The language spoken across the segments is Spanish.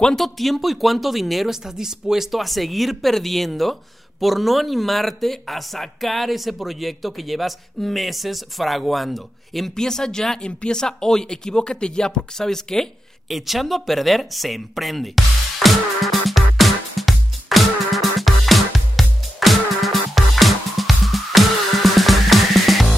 ¿Cuánto tiempo y cuánto dinero estás dispuesto a seguir perdiendo por no animarte a sacar ese proyecto que llevas meses fraguando? Empieza ya, empieza hoy, equivócate ya, porque ¿sabes qué? Echando a perder se emprende.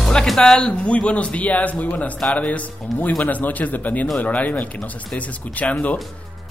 Hola, ¿qué tal? Muy buenos días, muy buenas tardes o muy buenas noches, dependiendo del horario en el que nos estés escuchando.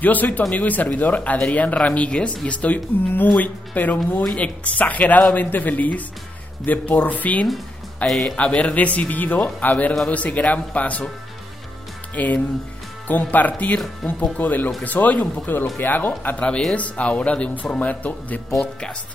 Yo soy tu amigo y servidor Adrián Ramírez y estoy muy, pero muy exageradamente feliz de por fin eh, haber decidido, haber dado ese gran paso en compartir un poco de lo que soy, un poco de lo que hago a través ahora de un formato de podcast.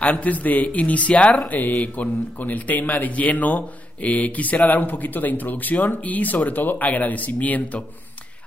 Antes de iniciar eh, con, con, el tema de lleno, eh, quisiera dar un poquito de introducción y sobre todo agradecimiento.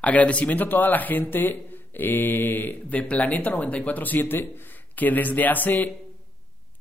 Agradecimiento a toda la gente eh, de Planeta 947 que desde hace,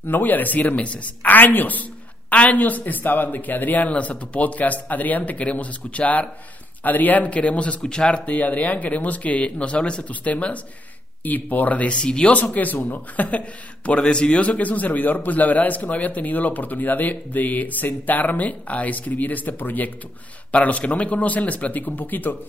no voy a decir meses, años, años estaban de que Adrián lanza tu podcast, Adrián te queremos escuchar, Adrián queremos escucharte, Adrián queremos que nos hables de tus temas. Y por decidioso que es uno, por decidioso que es un servidor, pues la verdad es que no había tenido la oportunidad de, de sentarme a escribir este proyecto. Para los que no me conocen, les platico un poquito.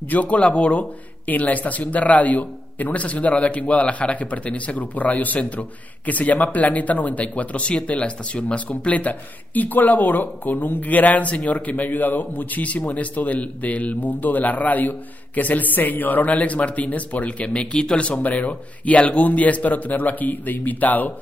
Yo colaboro en la estación de radio, en una estación de radio aquí en Guadalajara que pertenece al Grupo Radio Centro, que se llama Planeta 947, la estación más completa. Y colaboro con un gran señor que me ha ayudado muchísimo en esto del, del mundo de la radio, que es el señorón Alex Martínez, por el que me quito el sombrero y algún día espero tenerlo aquí de invitado.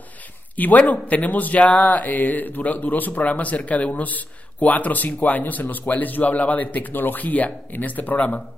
Y bueno, tenemos ya, eh, duró, duró su programa cerca de unos cuatro o cinco años en los cuales yo hablaba de tecnología en este programa.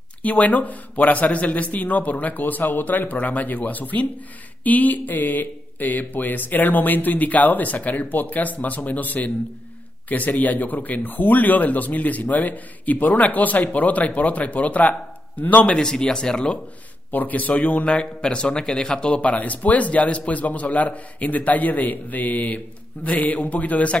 Y bueno, por azares del destino, por una cosa u otra, el programa llegó a su fin y eh, eh, pues era el momento indicado de sacar el podcast más o menos en, ¿qué sería? Yo creo que en julio del 2019 y por una cosa y por otra y por otra y por otra no me decidí hacerlo porque soy una persona que deja todo para después. Ya después vamos a hablar en detalle de, de, de, un poquito de esa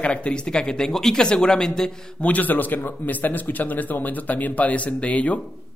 característica que tengo y que seguramente muchos de los que me están escuchando en este momento también padecen de ello.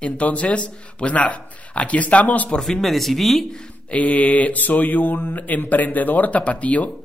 Entonces, pues nada, aquí estamos, por fin me decidí, eh, soy un emprendedor tapatío,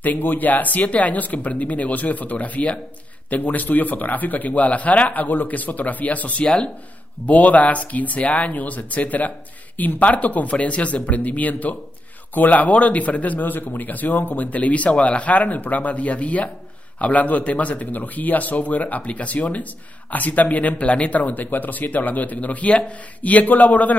tengo ya siete años que emprendí mi negocio de fotografía, tengo un estudio fotográfico aquí en Guadalajara, hago lo que es fotografía social, bodas, 15 años, etcétera, imparto conferencias de emprendimiento, colaboro en diferentes medios de comunicación como en Televisa Guadalajara en el programa Día a Día, hablando de temas de tecnología, software, aplicaciones, así también en Planeta 947 hablando de tecnología y he colaborado en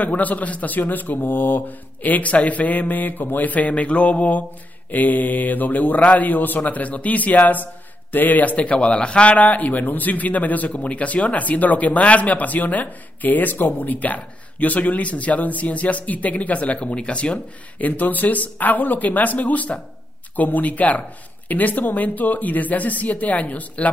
algunas otras estaciones como Exa FM, como FM Globo, eh, W Radio, Zona 3 Noticias, TV Azteca Guadalajara y bueno, un sinfín de medios de comunicación haciendo lo que más me apasiona, que es comunicar. Yo soy un licenciado en ciencias y técnicas de la comunicación, entonces hago lo que más me gusta, comunicar. En este momento y desde hace siete años, la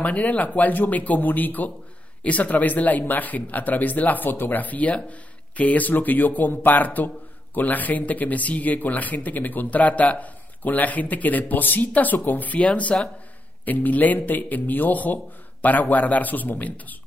manera en la cual yo me comunico es a través de la imagen, a través de la fotografía, que es lo que yo comparto con la gente que me sigue, con la gente que me contrata, con la gente que deposita su confianza en mi lente, en mi ojo, para guardar sus momentos.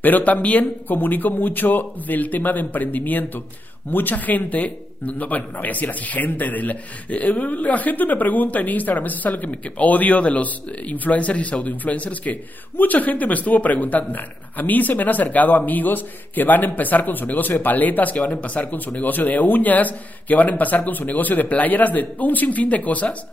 Pero también comunico mucho del tema de emprendimiento mucha gente, no, bueno, no voy a decir así gente, de la, eh, la gente me pregunta en Instagram, eso es algo que, me, odio de los eh, influencers y pseudo-influencers, que mucha gente me estuvo preguntando, no, a mí se me han acercado amigos que van a empezar con su negocio de paletas, que van a empezar con su negocio de uñas, que van a empezar con su negocio de playeras, de un sinfín de cosas,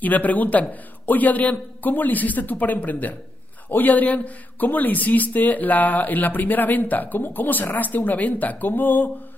y me preguntan, oye Adrián, ¿cómo le hiciste tú para emprender? Oye, Adrián, ¿cómo le hiciste la, en la primera venta? ¿Cómo, ¿Cómo cerraste una venta? ¿Cómo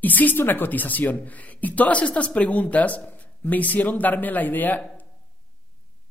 hiciste una cotización? Y todas estas preguntas me hicieron darme la idea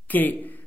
que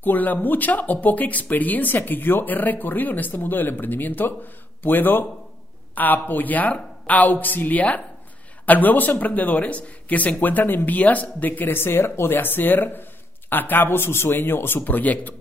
con la mucha o poca experiencia que yo he recorrido en este mundo del emprendimiento, puedo apoyar, auxiliar a nuevos emprendedores que se encuentran en vías de crecer o de hacer a cabo su sueño o su proyecto.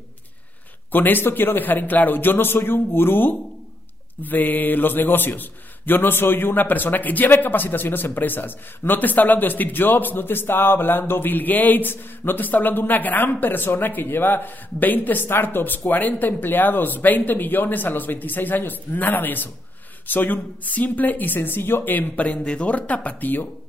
Con esto quiero dejar en claro, yo no soy un gurú de los negocios. Yo no soy una persona que lleve capacitaciones a empresas. No te está hablando Steve Jobs, no te está hablando Bill Gates, no te está hablando una gran persona que lleva 20 startups, 40 empleados, 20 millones a los 26 años. Nada de eso. Soy un simple y sencillo emprendedor tapatío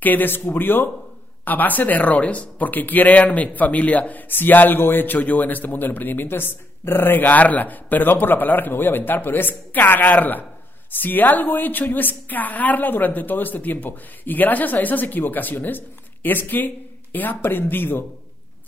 que descubrió a base de errores, porque créanme familia, si algo he hecho yo en este mundo del emprendimiento es regarla. Perdón por la palabra que me voy a aventar, pero es cagarla. Si algo he hecho yo es cagarla durante todo este tiempo. Y gracias a esas equivocaciones es que he aprendido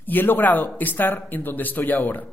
y he logrado estar en donde estoy ahora.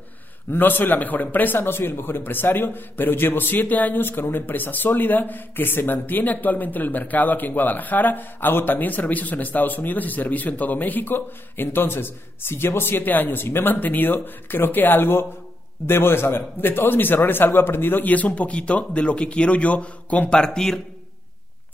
No soy la mejor empresa, no soy el mejor empresario, pero llevo siete años con una empresa sólida que se mantiene actualmente en el mercado aquí en Guadalajara. Hago también servicios en Estados Unidos y servicio en todo México. Entonces, si llevo siete años y me he mantenido, creo que algo debo de saber. De todos mis errores algo he aprendido y es un poquito de lo que quiero yo compartir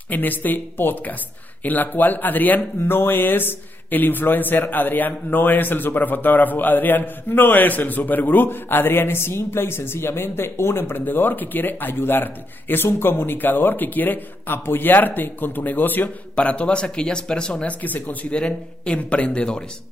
en este podcast, en la cual Adrián no es el influencer, Adrián no es el superfotógrafo, Adrián no es el supergurú, Adrián es simple y sencillamente un emprendedor que quiere ayudarte, es un comunicador que quiere apoyarte con tu negocio para todas aquellas personas que se consideren emprendedores.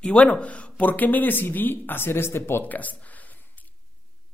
Y bueno, ¿por qué me decidí hacer este podcast?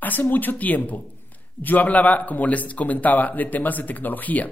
Hace mucho tiempo yo hablaba, como les comentaba, de temas de tecnología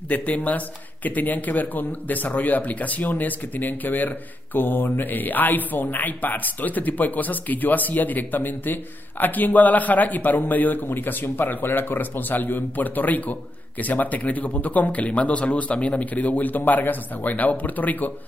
de temas que tenían que ver con desarrollo de aplicaciones, que tenían que ver con eh, iPhone, iPads, todo este tipo de cosas que yo hacía directamente aquí en Guadalajara y para un medio de comunicación para el cual era corresponsal yo en Puerto Rico, que se llama tecnético.com, que le mando saludos también a mi querido Wilton Vargas hasta Guaynabo, Puerto Rico,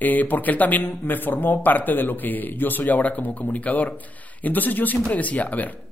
eh, porque él también me formó parte de lo que yo soy ahora como comunicador. Entonces yo siempre decía, a ver,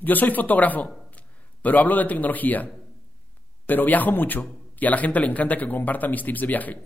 yo soy fotógrafo, pero hablo de tecnología pero viajo mucho y a la gente le encanta que comparta mis tips de viaje.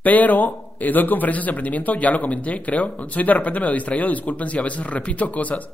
Pero eh, doy conferencias de emprendimiento, ya lo comenté, creo. Soy de repente medio distraído, disculpen si a veces repito cosas.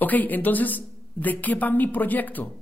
Ok, entonces, ¿de qué va mi proyecto?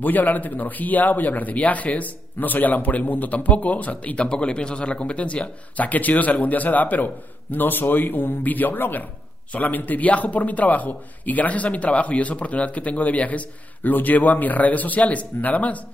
Voy a hablar de tecnología, voy a hablar de viajes, no soy Alan por el mundo tampoco, y tampoco le pienso hacer la competencia. O sea, qué chido si algún día se da, pero no soy un videoblogger. Solamente viajo por mi trabajo y gracias a mi trabajo y esa oportunidad que tengo de viajes, lo llevo a mis redes sociales, nada más.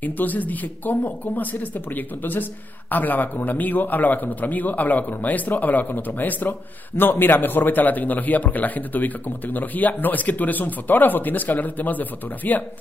Entonces dije, ¿cómo, ¿cómo hacer este proyecto? Entonces hablaba con un amigo, hablaba con otro amigo, hablaba con un maestro, hablaba con otro maestro. No, mira, mejor vete a la tecnología porque la gente te ubica como tecnología. No, es que tú eres un fotógrafo, tienes que hablar de temas de fotografía.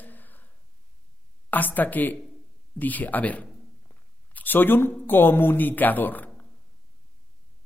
Hasta que dije, a ver, soy un comunicador.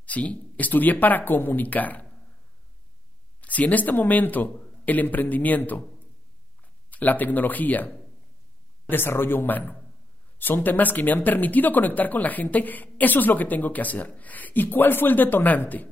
¿Sí? Estudié para comunicar. Si en este momento el emprendimiento, la tecnología, desarrollo humano, son temas que me han permitido conectar con la gente, eso es lo que tengo que hacer. ¿Y cuál fue el detonante?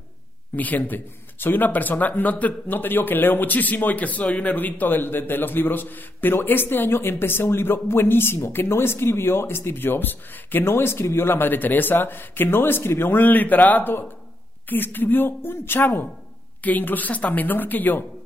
Mi gente, soy una persona, no te, no te digo que leo muchísimo y que soy un erudito de, de, los libros, pero este año empecé un libro buenísimo que no escribió Steve Jobs, que no escribió la Madre Teresa, que no escribió un literato, que escribió un chavo que incluso es hasta menor que yo,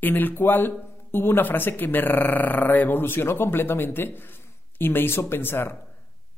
en el cual hubo una frase que me revolucionó completamente y me hizo pensar,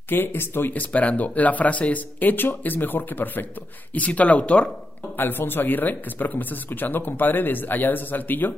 ¿qué estoy esperando? La frase es, hecho es mejor que perfecto. Y cito al autor, Alfonso Aguirre, que espero que me estés escuchando, compadre, desde allá de ese saltillo.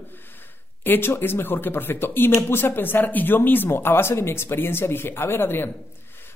Hecho es mejor que perfecto. Y me puse a pensar y yo mismo, a base de mi experiencia, dije, a ver, Adrián,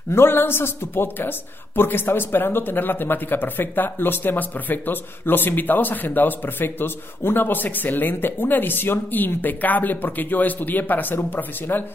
no lanzas tu podcast porque estaba esperando tener la temática perfecta, los temas perfectos, los invitados agendados perfectos, una voz excelente, una edición impecable porque yo estudié para ser un profesional.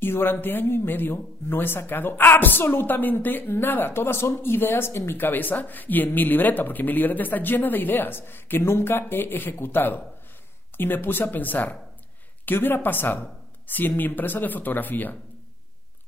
Y durante año y medio no he sacado absolutamente nada. Todas son ideas en mi cabeza y en mi libreta, porque mi libreta está llena de ideas que nunca he ejecutado. Y me puse a pensar, ¿qué hubiera pasado si en mi empresa de fotografía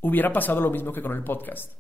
hubiera pasado lo mismo que con el podcast.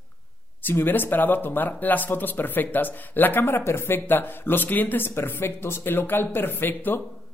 Si me hubiera esperado a tomar las fotos perfectas, la cámara perfecta, los clientes perfectos, el local perfecto,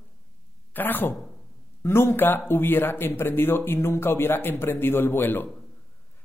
carajo, nunca hubiera emprendido y nunca hubiera emprendido el vuelo.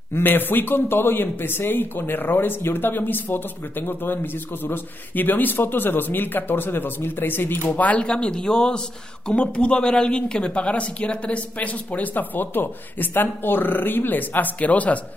Me fui con todo y empecé y con errores. Y ahorita veo mis fotos, porque tengo todo en mis discos duros, y veo mis fotos de 2014, de 2013, y digo, válgame Dios, ¿cómo pudo haber alguien que me pagara siquiera tres pesos por esta foto? Están horribles, asquerosas.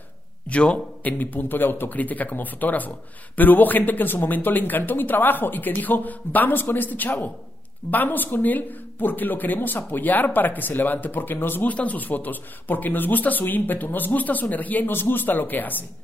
Yo, en mi punto de autocrítica como fotógrafo. Pero hubo gente que en su momento le encantó mi trabajo y que dijo, vamos con este chavo. Vamos con él porque lo queremos apoyar para que se levante, porque nos gustan sus fotos, porque nos gusta su ímpetu, nos gusta su energía y nos gusta lo que hace.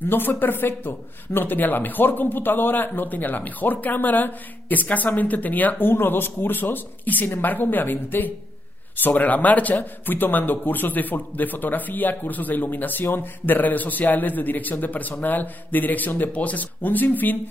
no fue perfecto. No tenía la mejor computadora, no tenía la mejor cámara, escasamente tenía uno o dos cursos y sin embargo me aventé. Sobre la marcha fui tomando cursos de, de, fotografía, cursos de iluminación, de redes sociales, de dirección de personal, de dirección de poses, un sinfín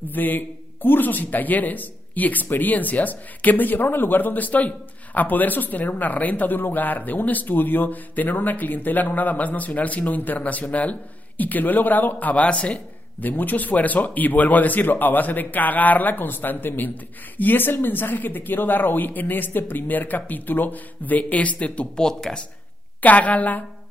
de cursos y talleres y experiencias que me llevaron al lugar donde estoy, a poder sostener una renta de un lugar, de un estudio, tener una clientela no nada más nacional, sino internacional, y que lo he logrado a base de mucho esfuerzo y vuelvo a decirlo, a base de cagarla constantemente. Y es el mensaje que te quiero dar hoy en este primer capítulo de este tu podcast. Cágala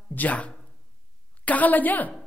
ya. Cágala ya.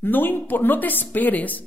No, no te esperes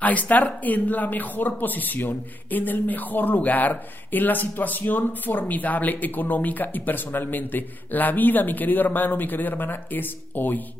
a estar en la mejor posición, en el mejor lugar, en la situación formidable económica y personalmente. La vida, mi querido hermano, mi querida hermana, es hoy.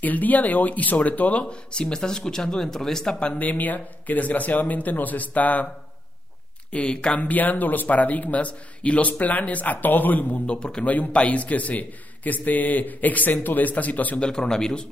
El día de hoy y sobre todo si me estás escuchando dentro de esta pandemia que desgraciadamente nos está eh, cambiando los paradigmas y los planes a todo el mundo, porque no hay un país que, se, que esté exento de esta situación del coronavirus.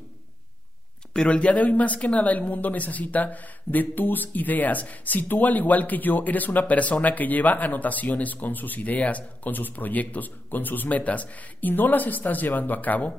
Pero el día de hoy más que nada el mundo necesita de tus ideas. Si tú al igual que yo eres una persona que lleva anotaciones con sus ideas, con sus proyectos, con sus metas y no las estás llevando a cabo,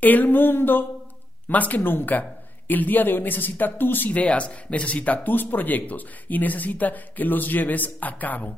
el mundo más que nunca el día de hoy necesita tus ideas, necesita tus proyectos y necesita que los lleves a cabo.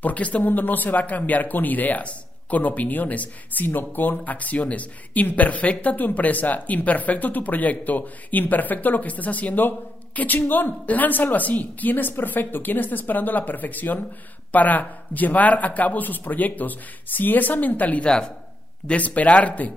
Porque este mundo no se va a cambiar con ideas con opiniones, sino con acciones. Imperfecta tu empresa, imperfecto tu proyecto, imperfecto lo que estés haciendo, qué chingón, lánzalo así. ¿Quién es perfecto? ¿Quién está esperando la perfección para llevar a cabo sus proyectos? Si esa mentalidad de esperarte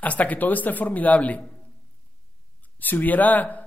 hasta que todo esté formidable, si hubiera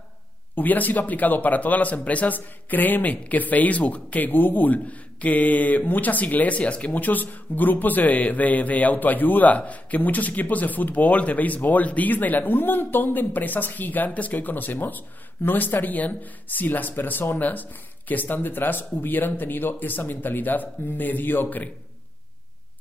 hubiera sido aplicado para todas las empresas, créeme que Facebook, que Google, que muchas iglesias, que muchos grupos de, autoayuda, que muchos equipos de fútbol, de béisbol, Disneyland, un montón de empresas gigantes que hoy conocemos, no estarían si las personas que están detrás hubieran tenido esa mentalidad mediocre.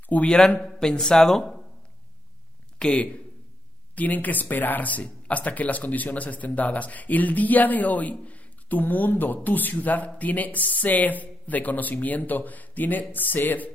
Hubieran pensado que tienen que esperarse hasta que las condiciones estén dadas. El día de hoy, tu mundo, tu ciudad tiene sed de conocimiento, tiene sed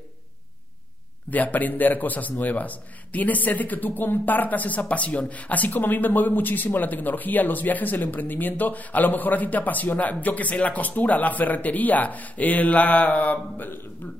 de aprender cosas nuevas, tiene sed de que tú compartas esa pasión. Así como a mí me mueve muchísimo la tecnología, los viajes, el emprendimiento, a lo mejor a ti te apasiona, yo que sé, la costura, la ferretería, eh, la,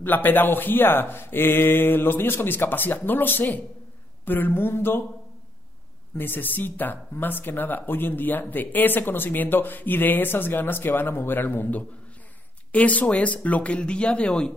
la, pedagogía, eh, los niños con discapacidad, no lo sé, pero el mundo necesita más que nada hoy en día de ese conocimiento y de esas ganas que van a mover al mundo. Eso es lo que el día de hoy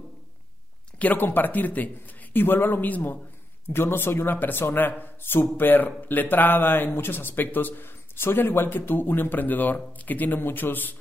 quiero compartirte. Y vuelvo a lo mismo, yo no soy una persona súper letrada en muchos aspectos. Soy al igual que tú un emprendedor que tiene muchos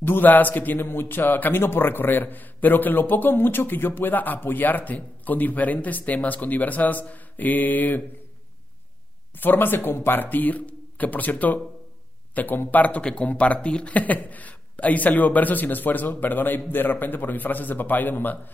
dudas, que tiene mucho camino por recorrer, pero que en lo poco mucho que yo pueda apoyarte con diferentes temas, con diversas eh, formas de compartir, que por cierto te comparto que compartir ahí salió verso sin esfuerzo, perdón ahí de repente por mis frases de papá y de mamá,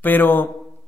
pero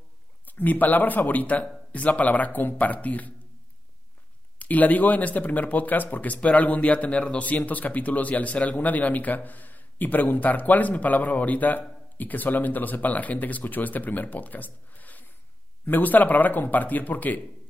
mi palabra favorita es la palabra compartir. Y la digo en este primer podcast porque espero algún día tener 200 capítulos y al hacer alguna dinámica y preguntar cuál es mi palabra favorita y que solamente lo sepan la gente que escuchó este primer podcast. Me gusta la palabra compartir porque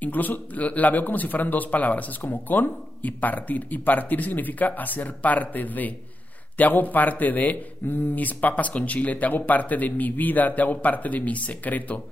incluso la veo como si fueran dos palabras, es como con y partir. Y partir significa hacer parte de. Te hago parte de mis papas con chile, te hago parte de mi vida, te hago parte de mi secreto,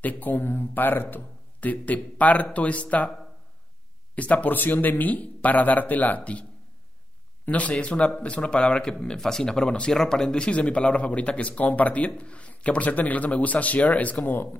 te comparto, te, parto esta, esta porción de mí para dártela a ti. No sé, es una, es una palabra que me fascina, pero bueno, cierro paréntesis de mi palabra favorita que es compartir, que por cierto en inglés no me gusta share, es como,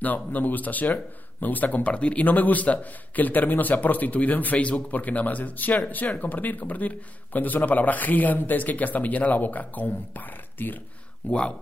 no, no me gusta share me gusta compartir. Y no me gusta que el término sea prostituido en Facebook porque nada más es share, share, compartir, compartir. Cuando es una palabra gigantesca que hasta me llena la boca. Compartir. Wow.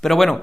Pero bueno,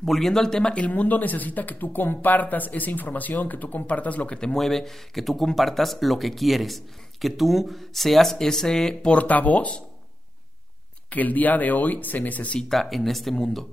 volviendo al tema, el mundo necesita que tú compartas esa información, que tú compartas lo que te mueve, que tú compartas lo que quieres, que tú seas ese portavoz que el día de hoy se necesita en este mundo.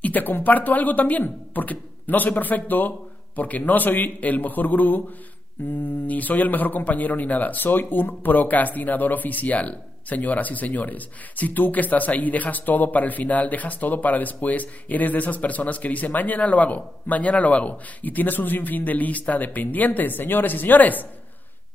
Y te comparto algo también, porque no soy perfecto, porque no soy el mejor gurú, ni soy el mejor compañero ni nada. Soy un procrastinador oficial señoras y señores. Si tú que estás ahí dejas todo para el final, dejas todo para después, eres de esas personas que dice mañana lo hago, mañana lo hago, y tienes un sinfín de lista de pendientes, señores y señores,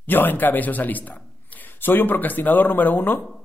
yo encabezo esa lista. Soy un procrastinador número uno,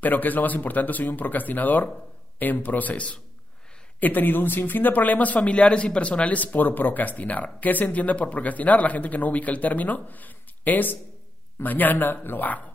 pero que es lo más importante, soy un procrastinador en proceso. He tenido un sinfín de problemas familiares y personales por procrastinar. ¿Qué se entiende por procrastinar? La gente que no ubica el término es mañana lo hago.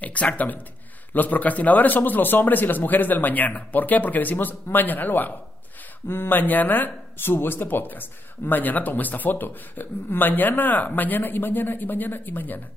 Exactamente. Los procrastinadores somos los hombres y las mujeres del mañana. ¿Por qué? Porque decimos, mañana lo hago. Mañana subo este podcast. Mañana tomo esta foto. Mañana, mañana y mañana y mañana y mañana.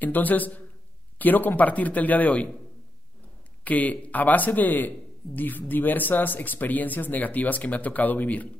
Entonces, quiero compartirte el día de hoy que a base de diversas experiencias negativas que me ha tocado vivir,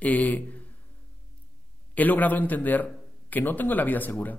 eh, he logrado entender que no tengo la vida segura,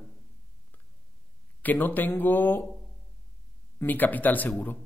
que no tengo mi capital seguro,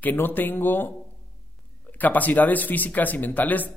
que no tengo capacidades físicas y mentales,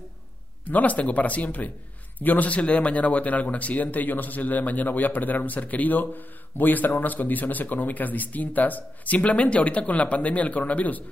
no las tengo para siempre. Yo no sé si el día de mañana voy a tener algún accidente, yo no sé si el día de mañana voy a perder a un ser querido, voy a estar en unas condiciones económicas distintas. Simplemente ahorita con la pandemia del coronavirus,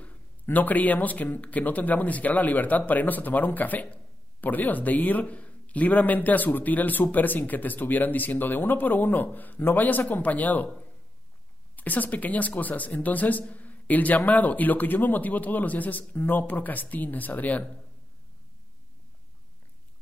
no creíamos que, que no tendríamos ni siquiera la libertad para irnos a tomar un café. Por Dios, de ir libremente a surtir el súper sin que te estuvieran diciendo de uno por uno, no vayas acompañado. Esas pequeñas cosas. Entonces, el llamado y lo que yo me motivo todos los días es no procrastines, Adrián.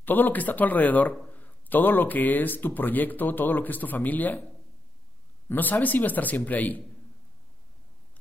Todo lo que está a tu alrededor, todo lo que es tu proyecto, todo lo que es tu familia, no sabes si va a estar siempre ahí.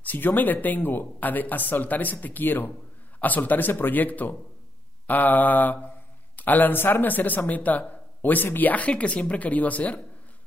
Si yo me detengo a, a soltar ese te quiero, a soltar ese proyecto, a, a lanzarme a hacer esa meta o ese viaje que siempre he querido hacer,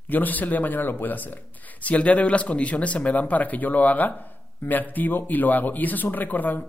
yo no sé si el día de mañana lo puedo hacer. Si el día de hoy las condiciones se me dan para que yo lo haga, me activo y lo hago. Y ese es un,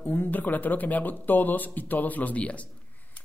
un recordatorio que me hago todos y todos los días.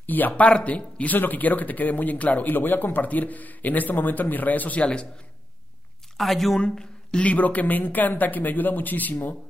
Y aparte, y eso es lo que quiero que te quede muy en claro, y lo voy a compartir en este momento en mis redes sociales, hay un libro que me encanta, que me ayuda muchísimo,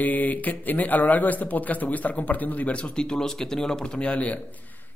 eh, que a lo largo de este podcast te voy a estar compartiendo diversos títulos que he tenido la oportunidad de leer.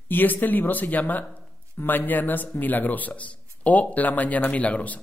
Y este libro se llama Mañanas Milagrosas o La Mañana Milagrosa.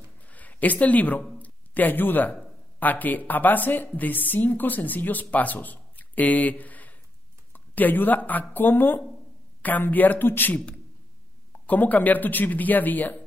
Este libro te ayuda a que a base de cinco sencillos pasos, eh, te ayuda a cómo cambiar tu chip, cómo cambiar tu chip día a día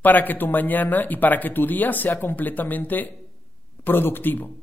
para que tu mañana y para que tu día sea completamente productivo.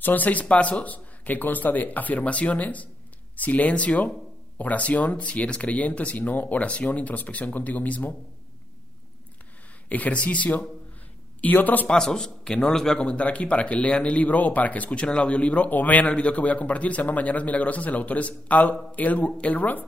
Son seis pasos que consta de afirmaciones, silencio, oración, si eres creyente, si no, oración, introspección contigo mismo, ejercicio y otros pasos que no los voy a comentar aquí para que lean el libro o para que escuchen el audiolibro o vean el video que voy a compartir. Se llama Mañanas Milagrosas. El autor es Al Elrod.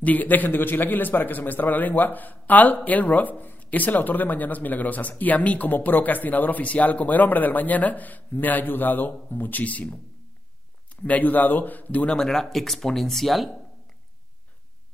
Dejen de chilaquiles para que se me estraba la lengua. Al Elrod es el autor de Mañanas Milagrosas y a mí como procrastinador oficial, como el hombre del mañana, me ha ayudado muchísimo. Me ha ayudado de una manera exponencial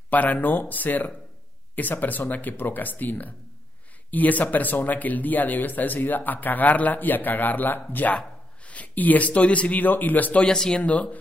para no ser esa persona que procrastina y esa persona que el día de hoy está decidida a cagarla y a cagarla ya. Y estoy decidido y lo estoy haciendo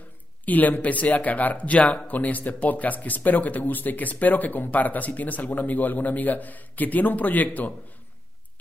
y le empecé a cagar ya con este podcast que espero que te guste, que espero que compartas si tienes algún amigo o alguna amiga que tiene un proyecto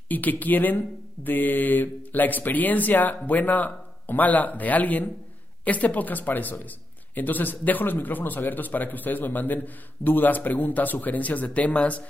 y que quieren de la experiencia buena o mala de alguien, este podcast para eso es. Entonces dejo los micrófonos abiertos para que ustedes me manden dudas, preguntas, sugerencias de temas.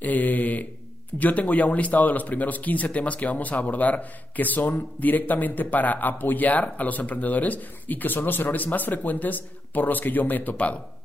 Eh, yo tengo ya un listado de los primeros 15 temas que vamos a abordar que son directamente para apoyar a los emprendedores y que son los errores más frecuentes por los que yo me he topado.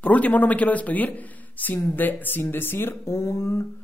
Por último, no me quiero despedir sin, sin decir un,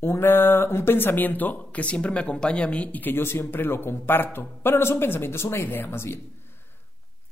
un pensamiento que siempre me acompaña a mí y que yo siempre lo comparto. Bueno, no es un pensamiento, es una idea más bien.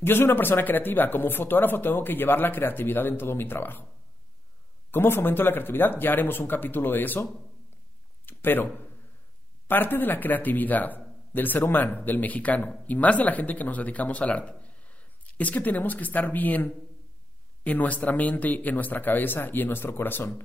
Yo soy una persona creativa, como fotógrafo tengo que llevar la creatividad en todo mi trabajo. ¿Cómo fomento la creatividad? Ya haremos un capítulo de eso. Pero parte de la creatividad del ser humano, del mexicano, y más de la gente que nos dedicamos al arte, es que tenemos que estar bien en nuestra mente, en nuestra cabeza y en nuestro corazón.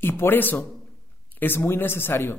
Y por eso es muy necesario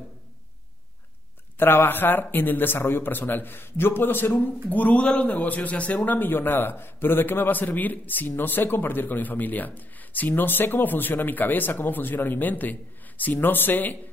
trabajar en el desarrollo personal. Yo puedo ser un gurú de los negocios y hacer una millonada, pero ¿de qué me va a servir si no sé compartir con mi familia? Si no sé cómo funciona mi cabeza, cómo funciona mi mente, si no sé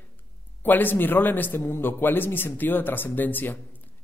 cuál es mi rol en este mundo, cuál es mi sentido de trascendencia.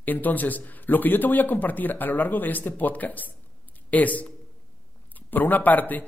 Entonces, lo que yo te voy a compartir a lo largo de este podcast es, por una parte,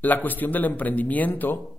la cuestión del emprendimiento,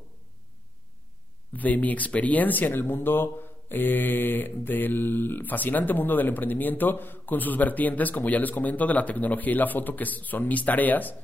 de mi experiencia en el mundo eh, del fascinante mundo del emprendimiento con sus vertientes, como ya les comento, de la tecnología y la foto, que son mis tareas.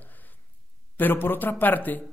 Pero por otra parte,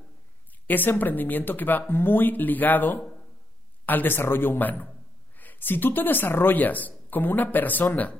ese emprendimiento que va muy ligado al desarrollo humano. Si tú te desarrollas como una persona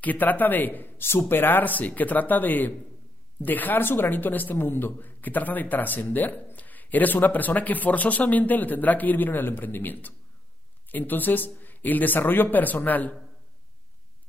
que trata de superarse, que trata de dejar su granito en este mundo, que trata de trascender, eres una persona que forzosamente le tendrá que ir bien en el emprendimiento. Entonces, el desarrollo personal,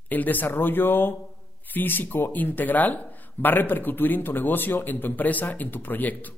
el desarrollo físico integral va a repercutir en tu negocio, en tu empresa, en tu proyecto.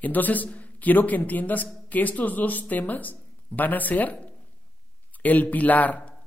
Entonces, quiero que entiendas que estos dos temas van a ser el pilar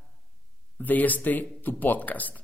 de este tu podcast.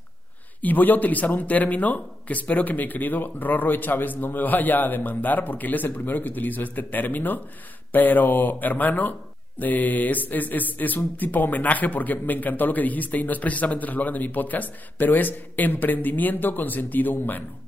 Y voy a utilizar un término que espero que mi querido Rorro de Chávez no me vaya a demandar porque él es el primero que utilizó este término. Pero, hermano, eh, es, es, un tipo de homenaje porque me encantó lo que dijiste y no es precisamente el eslogan de mi podcast, pero es emprendimiento con sentido humano.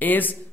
Es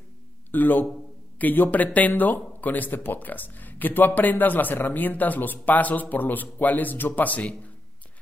lo que yo pretendo con este podcast. Que tú aprendas las herramientas, los pasos por los cuales yo pasé.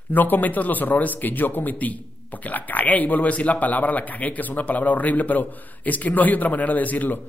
No cometas los errores que yo cometí porque la cagué, y vuelvo a decir la palabra, la cagué, que es una palabra horrible, pero es que no hay otra manera de decirlo.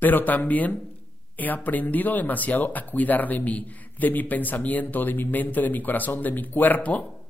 Pero también he aprendido demasiado a cuidar de mí, de mi pensamiento, de mi mente, de mi corazón, de mi cuerpo,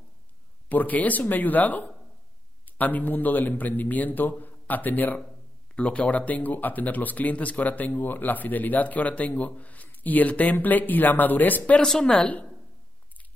porque eso me ha ayudado a mi mundo del emprendimiento, a tener lo que ahora tengo, a tener los clientes que ahora tengo, la fidelidad que ahora tengo, y el temple y la madurez personal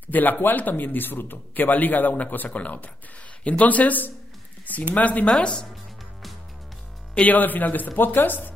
de la cual también disfruto, que va ligada una cosa con la otra. Entonces, sin más ni más, he llegado al final de este podcast.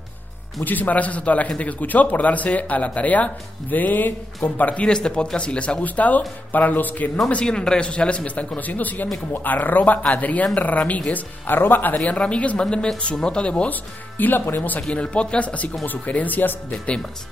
Muchísimas gracias a toda la gente que escuchó por darse a la tarea de compartir este podcast si les ha gustado. Para los que no me siguen en redes sociales y me están conociendo, síganme como arroba Adrián Ramírez. Arroba Adrián Ramírez, mándenme su nota de voz y la ponemos aquí en el podcast, así como sugerencias de temas.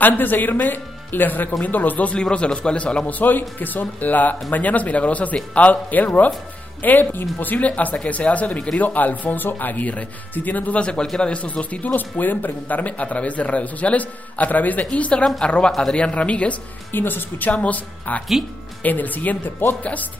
Antes de irme, les recomiendo los dos libros de los cuales hablamos hoy, que son La Mañanas Milagrosas de Al Elroth e Imposible hasta que se hace de mi querido Alfonso Aguirre. Si tienen dudas de cualquiera de estos dos títulos, pueden preguntarme a través de redes sociales, a través de Instagram, arroba Adrián Ramírez, y nos escuchamos aquí en el siguiente podcast.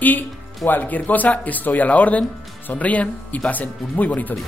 Y cualquier cosa, estoy a la orden. Sonríen y pasen un muy bonito día.